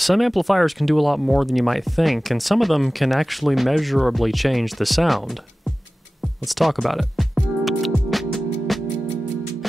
some amplifiers can do a lot more than you might think, and some of them can actually measurably change the sound. Let's talk about it.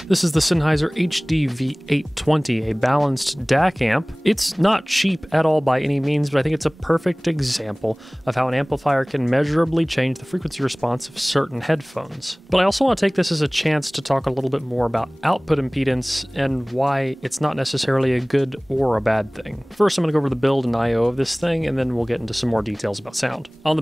This is the Sennheiser HDV820, a balanced DAC amp. It's not cheap at all by any means, but I think it's a perfect example of how an amplifier can measurably change the frequency response of certain headphones. But I also want to take this as a chance to talk a little bit more about output impedance and why it's not necessarily a good or a bad thing. First, I'm going to go over the build and I/O of this thing, and then we'll get into some more details about sound. On the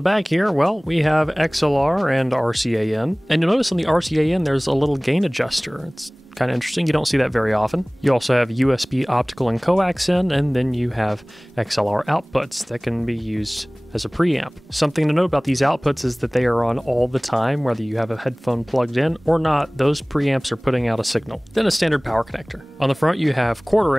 back here, well, we have XLR and RCA in, and you'll notice on the RCA in there's a little gain adjuster. It's kind of interesting. You don't see that very often. You also have USB optical and coax in, and then you have XLR outputs that can be used as a preamp. Something to note about these outputs is that they are on all the time, whether you have a headphone plugged in or not, those preamps are putting out a signal. Then a standard power connector. On the front, you have quarter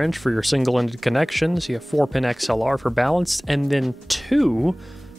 inch for your single ended connections, you have 4 pin XLR for balanced, and then two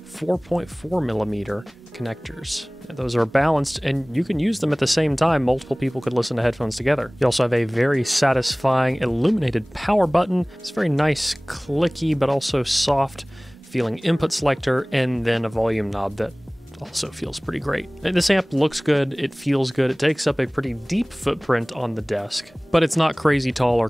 4.4 millimeter connectors. Those are balanced and you can use them at the same time. Multiple people could listen to headphones together. You also have a very satisfying illuminated power button. It's very nice, clicky, but also soft feeling input selector, and then a volume knob that also feels pretty great. This amp looks good, it feels good, it takes up a pretty deep footprint on the desk, but it's not crazy tall or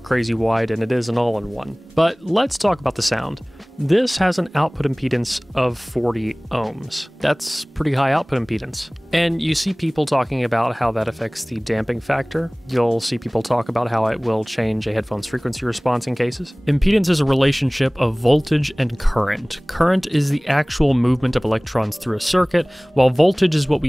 crazy wide, and it is an all-in-one. But let's talk about the sound. This has an output impedance of 40 ohms. That's pretty high output impedance. And you see people talking about how that affects the damping factor. You'll see people talk about how it will change a headphone's frequency response in cases. Impedance is a relationship of voltage and current. Current is the actual movement of electrons through a circuit, while voltage is what we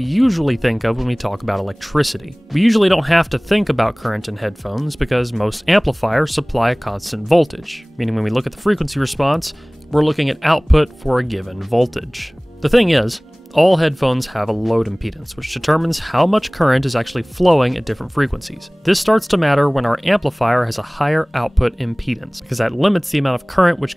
usually think of when we talk about electricity. We usually don't have to think about current in headphones because most amplifiers supply a constant voltage, meaning when we look at the frequency response, we're looking at output for a given voltage. The thing is, all headphones have a load impedance, which determines how much current is actually flowing at different frequencies. This starts to matter when our amplifier has a higher output impedance, because that limits the amount of current which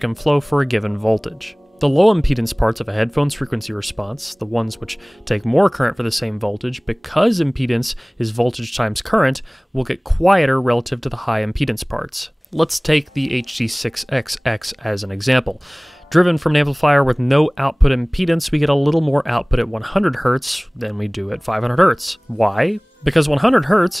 can flow for a given voltage. The low impedance parts of a headphone's frequency response, the ones which take more current for the same voltage, because impedance is voltage times current, will get quieter relative to the high impedance parts. Let's take the HD6XX as an example. Driven from an amplifier with no output impedance, we get a little more output at 100 Hz than we do at 500 Hz. Why? Because 100 Hz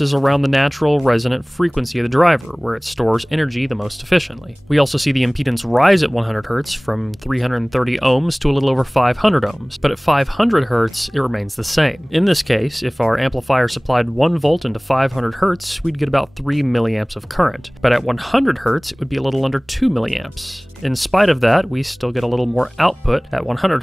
is around the natural resonant frequency of the driver, where it stores energy the most efficiently. We also see the impedance rise at 100 Hz from 330 ohms to a little over 500 ohms, but at 500 Hz it remains the same. In this case, if our amplifier supplied 1 volt into 500 Hz, we'd get about 3 milliamps of current, but at 100 Hz it would be a little under 2 milliamps. In spite of that, we still get a little more output at 100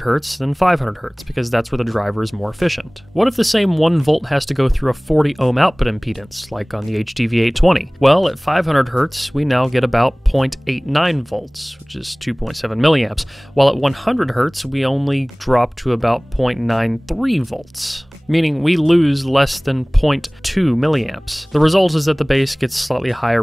Hz than 500 Hz, because that's where the driver is more efficient. What if the same 1 volt has to go through a 40 ohm output impedance, like on the HDV820. Well, at 500 Hz, we now get about 0.89 volts, which is 2.7 milliamps, while at 100 Hz, we only drop to about 0.93 volts meaning we lose less than 0.2 milliamps. The result is that the bass gets slightly higher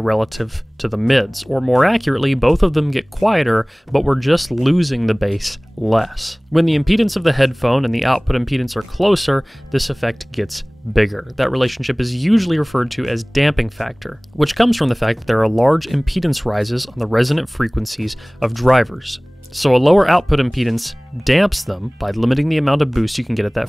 relative to the mids, or more accurately, both of them get quieter, but we're just losing the bass less. When the impedance of the headphone and the output impedance are closer, this effect gets bigger. That relationship is usually referred to as damping factor, which comes from the fact that there are large impedance rises on the resonant frequencies of drivers. So a lower output impedance damps them by limiting the amount of boost you can get at that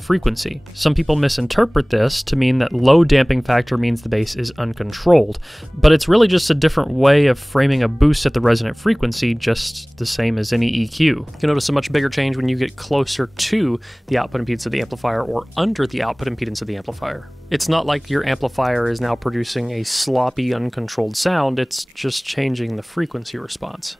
frequency. Some people misinterpret this to mean that low damping factor means the bass is uncontrolled, but it's really just a different way of framing a boost at the resonant frequency, just the same as any EQ. You can notice a much bigger change when you get closer to the output impedance of the amplifier or under the output impedance of the amplifier. It's not like your amplifier is now producing a sloppy, uncontrolled sound, it's just changing the frequency response.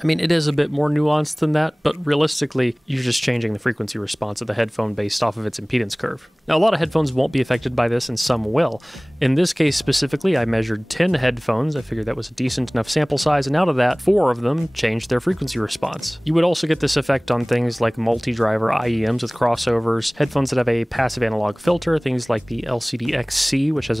I mean, it is a bit more nuanced than that, but realistically, you're just changing the frequency response of the headphone based off of its impedance curve. Now, a lot of headphones won't be affected by this, and some will. In this case specifically, I measured 10 headphones. I figured that was a decent enough sample size, and out of that, four of them changed their frequency response. You would also get this effect on things like multi driver IEMs with crossovers, headphones that have a passive analog filter, things like the LCD XC, which has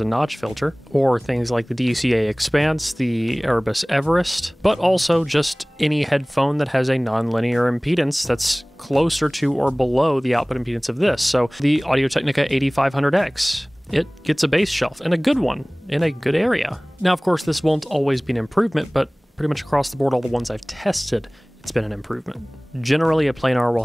a notch filter, or things like the DCA Expanse, the Erebus Everest, but also just any headphone that has a nonlinear impedance that's closer to or below the output impedance of this. So the Audio Technica 8500X, it gets a bass shelf and a good one in a good area. Now, of course, this won't always be an improvement, but pretty much across the board, all the ones I've tested, it's been an improvement. Generally, a planar will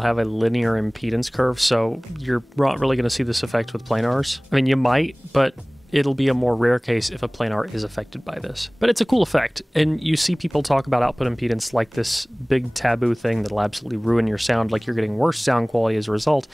have a linear impedance curve, so you're not really going to see this effect with planars. I mean, you might, but it'll be a more rare case if a planar is affected by this. But it's a cool effect, and you see people talk about output impedance like this big taboo thing that'll absolutely ruin your sound, like you're getting worse sound quality as a result,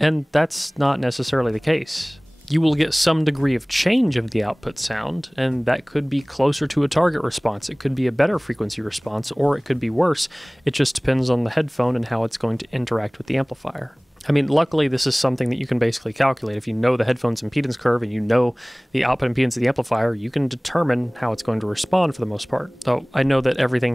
and that's not necessarily the case you will get some degree of change of the output sound, and that could be closer to a target response. It could be a better frequency response, or it could be worse. It just depends on the headphone and how it's going to interact with the amplifier. I mean, luckily, this is something that you can basically calculate. If you know the headphone's impedance curve and you know the output impedance of the amplifier, you can determine how it's going to respond for the most part. Though I know that everything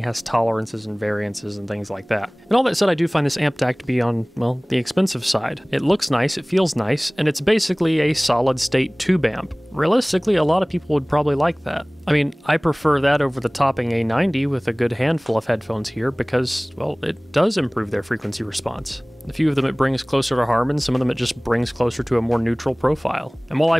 has tolerances and variances and things like that. And all that said, I do find this amp DAC to be on, well, the expensive side. It looks nice, it feels nice, and it's basically a solid state tube amp. Realistically, a lot of people would probably like that. I mean, I prefer that over the Topping A90 with a good handful of headphones here because, well, it does improve their frequency response. A few of them it brings closer to Harman, some of them it just brings closer to a more neutral profile. And while I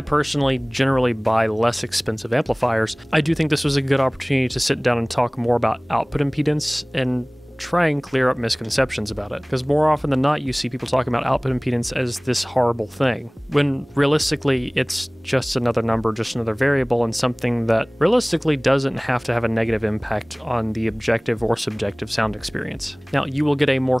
personally generally buy less expensive amplifiers, I do think this was a good opportunity to sit down and talk more about output impedance and try and clear up misconceptions about it. Because more often than not, you see people talking about output impedance as this horrible thing, when realistically, it's just another number, just another variable, and something that realistically doesn't have to have a negative impact on the objective or subjective sound experience. Now, you will get a more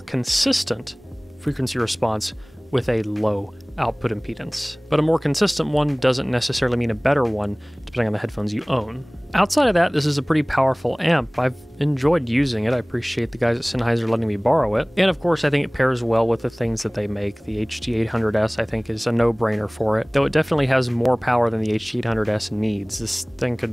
consistent frequency response with a low output impedance. But a more consistent one doesn't necessarily mean a better one, depending on the headphones you own. Outside of that, this is a pretty powerful amp. I've enjoyed using it. I appreciate the guys at Sennheiser letting me borrow it. And of course, I think it pairs well with the things that they make. The HD800S, I think, is a no-brainer for it, though it definitely has more power than the HD800S needs. This thing could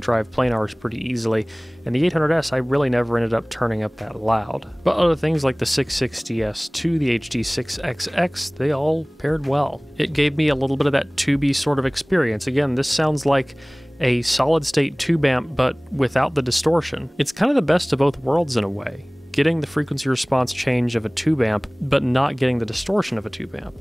drive planars pretty easily, and the 800S I really never ended up turning up that loud. But other things like the 660S2, the HD6XX, they all paired well. It gave me a little bit of that tubey sort of experience. Again, this sounds like a solid state tube amp, but without the distortion. It's kind of the best of both worlds in a way. Getting the frequency response change of a tube amp, but not getting the distortion of a tube amp.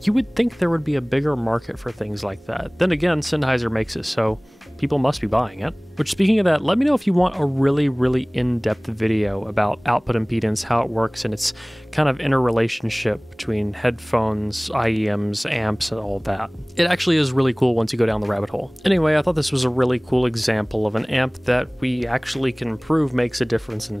You would think there would be a bigger market for things like that. Then again, Sennheiser makes it so people must be buying it. Which, speaking of that, let me know if you want a really, really in depth video about output impedance, how it works, and its kind of interrelationship between headphones, IEMs, amps, and all that. It actually is really cool once you go down the rabbit hole. Anyway, I thought this was a really cool example of an amp that we actually can prove makes a difference in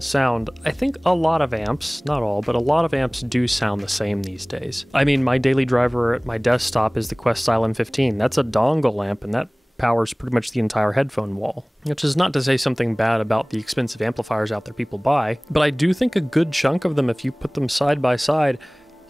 sound. I think a lot of amps, not all, but a lot of amps do sound the same these days. I mean, my daily driver at my desktop is the Questyle M15. That's a dongle amp, and that powers pretty much the entire headphone wall. Which is not to say something bad about the expensive amplifiers out there people buy, but I do think a good chunk of them, if you put them side by side,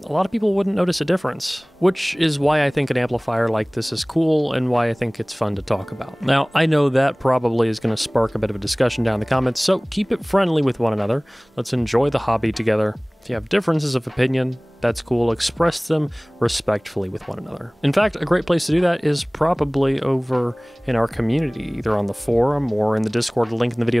a lot of people wouldn't notice a difference, which is why I think an amplifier like this is cool and why I think it's fun to talk about. Now, I know that probably is going to spark a bit of a discussion down in the comments, so keep it friendly with one another. Let's enjoy the hobby together. If you have differences of opinion, that's cool. Express them respectfully with one another. In fact, a great place to do that is probably over in our community, either on the forum or in the Discord link in the video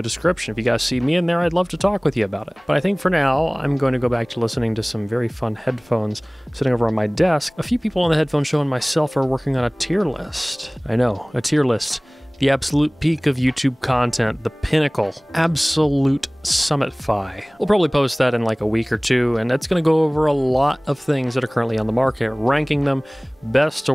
description. If you guys see me in there, I'd love to talk with you about it. But I think for now, I'm going to go back to listening to some very fun headphones sitting over on my desk. A few people on the headphone show and myself are working on a tier list. I know, a tier list the absolute peak of YouTube content, the pinnacle, absolute summit fi. We'll probably post that in like a week or two, and it's going to go over a lot of things that are currently on the market, ranking them best to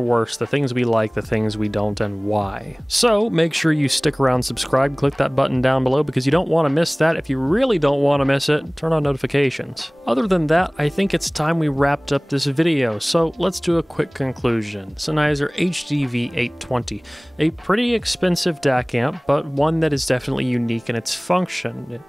worst, the things we like, the things we don't, and why. So make sure you stick around, subscribe, click that button down below because you don't want to miss that. If you really don't want to miss it, turn on notifications. Other than that, I think it's time we wrapped up this video, so let's do a quick conclusion. Sennheiser HDV820, a pretty expensive DAC amp, but one that is definitely unique in its function. It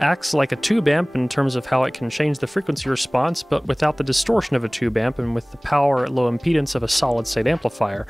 acts like a tube amp in terms of how it can change the frequency response, but without the distortion of a tube amp and with the power at low impedance of a solid state amplifier.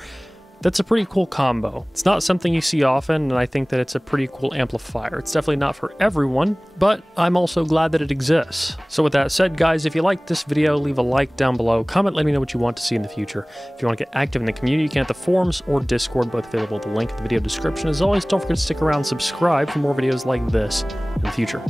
That's a pretty cool combo. It's not something you see often, and I think that it's a pretty cool amplifier. It's definitely not for everyone, but I'm also glad that it exists. So with that said, guys, if you liked this video, leave a like down below, comment, let me know what you want to see in the future. If you want to get active in the community, you can at the forums or Discord, both available at the link in the video description. As always, don't forget to stick around subscribe for more videos like this in the future.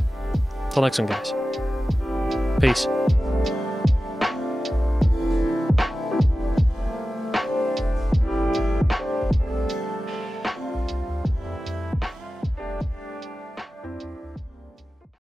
Until next one, guys. Peace.